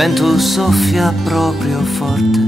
vento soffia proprio forte,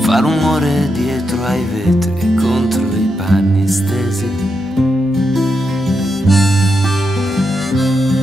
fa rumore dietro ai vetri contro i panni stesi.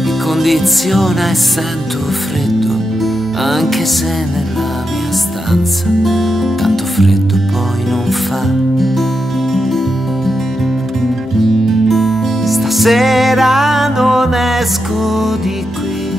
Mi condiziona e sento freddo, anche se nella mia stanza tanto freddo poi non fa. Stasera non esco di qui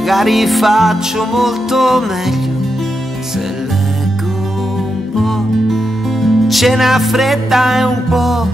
magari faccio molto meglio se leggo un po'. Cena fredda e un po'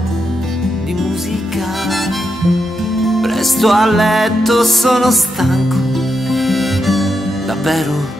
di musica. Presto a letto sono stanco, davvero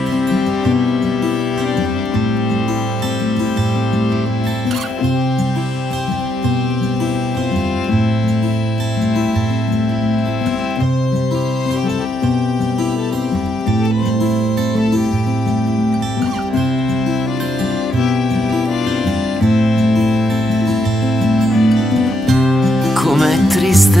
triste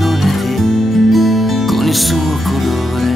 lunedì con il suo colore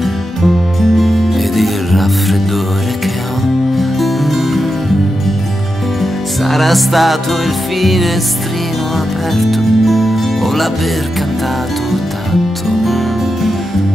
ed il raffreddore che ho. Sarà stato il finestrino aperto o l'aver cantato tanto,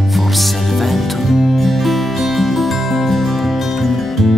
forse il vento.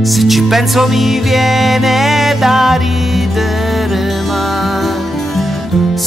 Se ci penso mi viene da ridere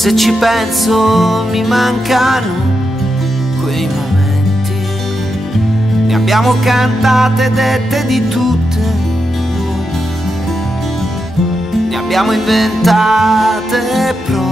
se ci penso mi mancano quei momenti. Ne abbiamo cantate dette di tutte, ne abbiamo inventate proprio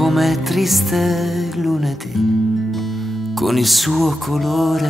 com'è triste lunedì con il suo colore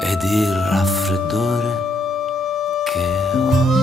ed il raffreddore che ho.